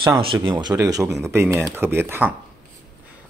上个视频我说这个手柄的背面特别烫，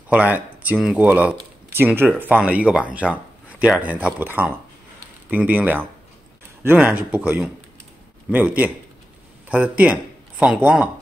后来经过了静置放了一个晚上，第二天它不烫了，冰冰凉，仍然是不可用，没有电，它的电放光了，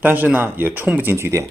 但是呢也充不进去电。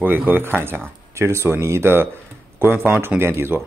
我给各位看一下啊，这是索尼的官方充电底座，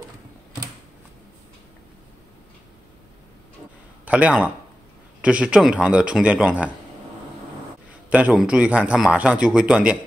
它亮了，这是正常的充电状态。但是我们注意看，它马上就会断电，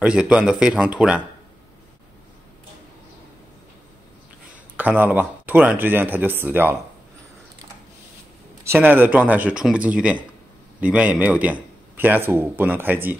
而且断的非常突然，看到了吧？突然之间它就死掉了。现在的状态是充不进去电，里面也没有电，PS 五不能开机。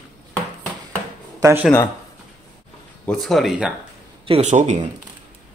但是呢，我测了一下，这个手柄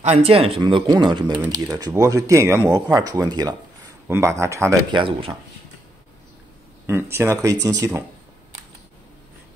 按键什么的功能是没问题的，只不过是电源模块出问题了。我们把它插在 PS 五上，嗯，现在可以进系统。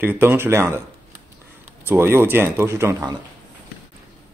这个灯是亮的，左右键都是正常的，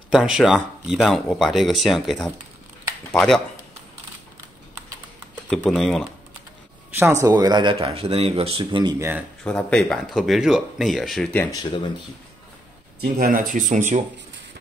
但是啊，一旦我把这个线给它拔掉，就不能用了。上次我给大家展示的那个视频里面说它背板特别热，那也是电池的问题。今天呢去送修，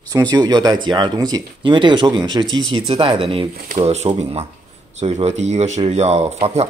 送修要带几样东西，因为这个手柄是机器自带的那个手柄嘛，所以说第一个是要发票，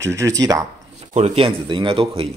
纸质机打或者电子的应该都可以。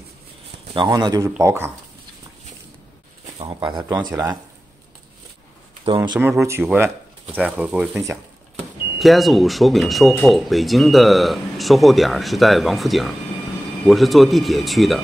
然后呢，就是保卡，然后把它装起来。等什么时候取回来，我再和各位分享。PS 五手柄售后，北京的售后点是在王府井，我是坐地铁去的。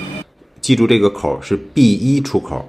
记住这个口是 B 一出口。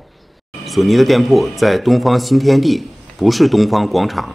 索尼的店铺在东方新天地，不是东方广场。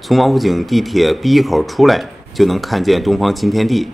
从王府井地铁 B 一口出来，就能看见东方新天地。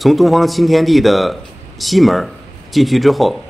从东方新天地的西门。进去之后，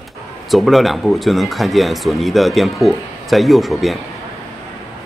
走不了两步就能看见索尼的店铺，在右手边。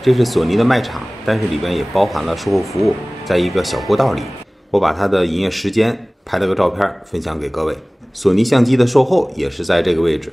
这是索尼的卖场，但是里边也包含了售后服务，在一个小过道里。我把它的营业时间拍了个照片分享给各位。索尼相机的售后也是在这个位置。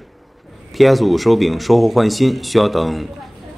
PS 五手柄售后换新需要等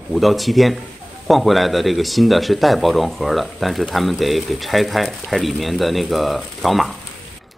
五到七天，换回来的这个新的是带包装盒的，但是他们得给拆开拍里面的那个条码。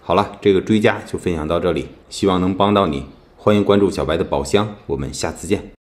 好了，这个追加就分享到这里，希望能帮到你。欢迎关注小白的宝箱，我们下次见。